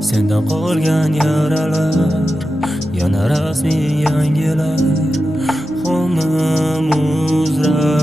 Senda qolgan yaralar yana rasmiy yangilar. Xonim uzra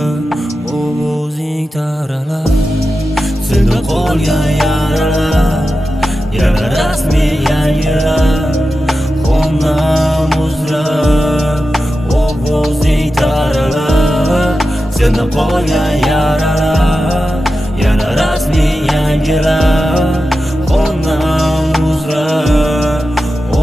Senda qolgan yaralar yana rasmiy yangilar. Xonam uzra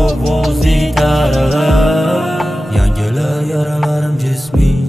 ovozing taralar yangilar yaralarim jismiy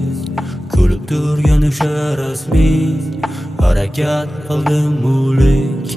kulib turgan o'sha rasmiy harakat qildim o'lik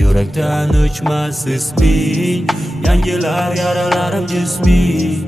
yurakdan o'chmas isming yangilar yaralarim jismiy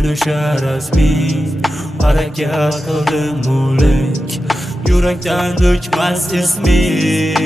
turgan o'sha rasmiy harakat qildim o'lik yurakdan o'chmas isming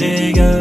nega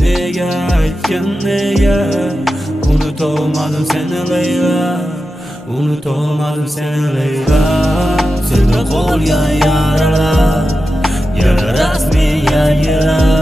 nega aytgan nega unutolmadim seni Leyla unutolmadim seni Leyla. Senda qolgan yaralar yana rasmiy yangilar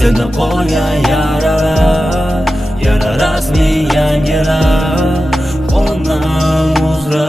taralar senda qolgan yaralar yana rasmiy yangilar. Xonam uzra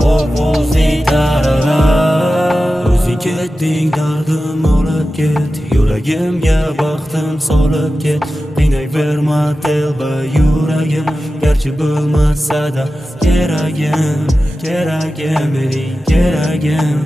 ovozing taralar o'zing ketding dardim olib ket. Yuragimga baxtim solib ket. Qiynayverma telba yuragim. Garchi bo'lmasada keragim keragim eding keragim.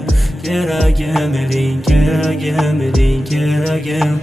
Keragim eding keragim eding keragim.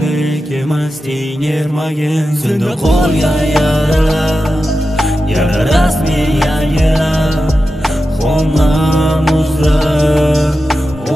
Lek emasding ermagim. Sindi qolgan yaralar yana rasmi yangilar xona uzra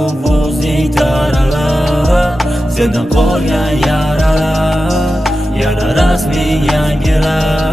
ovozing taralar senda qolgan yaralar yana rasmi yangilar